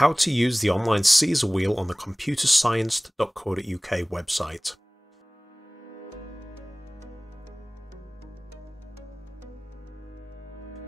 how to use the online Caesar wheel on the computerscienced.co.uk website.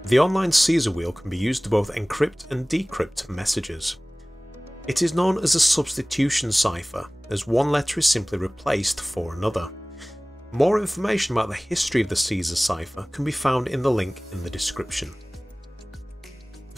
The online Caesar wheel can be used to both encrypt and decrypt messages. It is known as a substitution cipher, as one letter is simply replaced for another. More information about the history of the Caesar cipher can be found in the link in the description.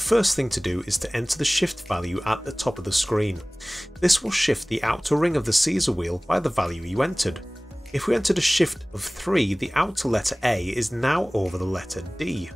First thing to do is to enter the shift value at the top of the screen. This will shift the outer ring of the Caesar wheel by the value you entered. If we entered a shift of 3, the outer letter A is now over the letter D.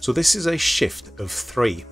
So this is a shift of 3.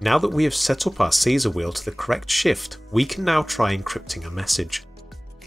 Now that we have set up our Caesar wheel to the correct shift, we can now try encrypting a message.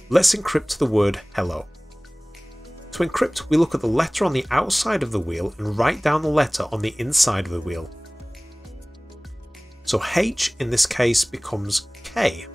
Let's encrypt the word hello. To encrypt, we look at the letter on the outside of the wheel and write down the letter on the inside of the wheel. So H in this case becomes K.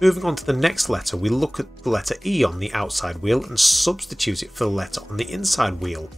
Moving on to the next letter, we look at the letter E on the outside wheel and substitute it for the letter on the inside wheel.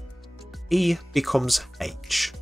E becomes H.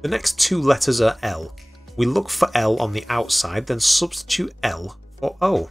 The next two letters are L. We look for L on the outside, then substitute L for O.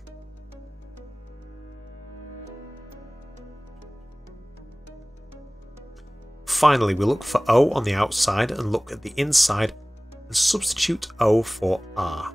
Finally, we look for O on the outside and look at the inside and substitute O for R.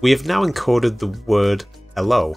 We have now encoded the word hello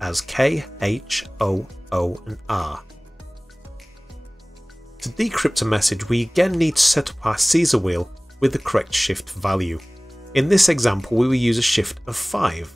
as K, H, O, O and R. To decrypt a message we again need to set up our Caesar wheel with the correct shift value. In this example we will use a shift of 5.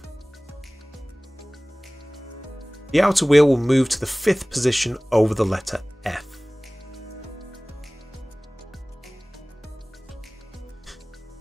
The outer wheel will move to the fifth position over the letter F.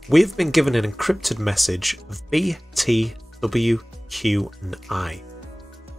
We have been given an encrypted message of B, T, W, Q and I.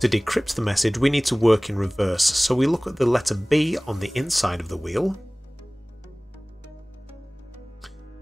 To decrypt the message we need to work in reverse, so we look at the letter B on the inside of the wheel,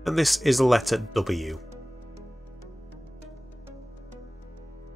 and this is the letter W.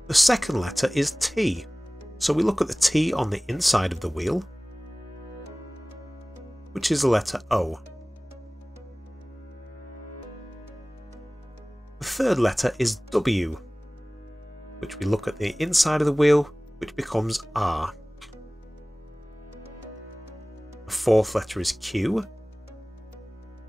The second letter is T, so we look at the T on the inside of the wheel, which is the letter O. The third letter is W, which we look at the inside of the wheel, which becomes R. The fourth letter is Q,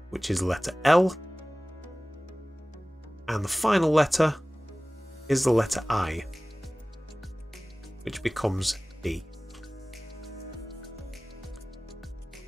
which is letter L. And the final letter is the letter I, which becomes D.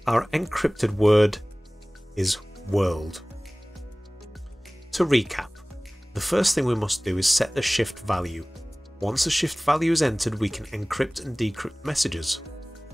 Our encrypted word is world. To recap, the first thing we must do is set the shift value. Once the shift value is entered, we can encrypt and decrypt messages.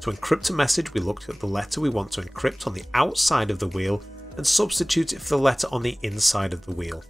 To encrypt a message, we look at the letter we want to encrypt on the outside of the wheel and substitute it for the letter on the inside of the wheel.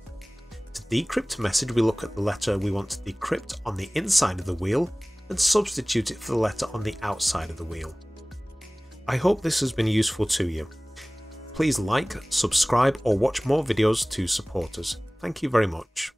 To decrypt a message, we look at the letter we want to decrypt on the inside of the wheel and substitute it for the letter on the outside of the wheel. I hope this has been useful to you. Please like, subscribe or watch more videos to support us. Thank you very much.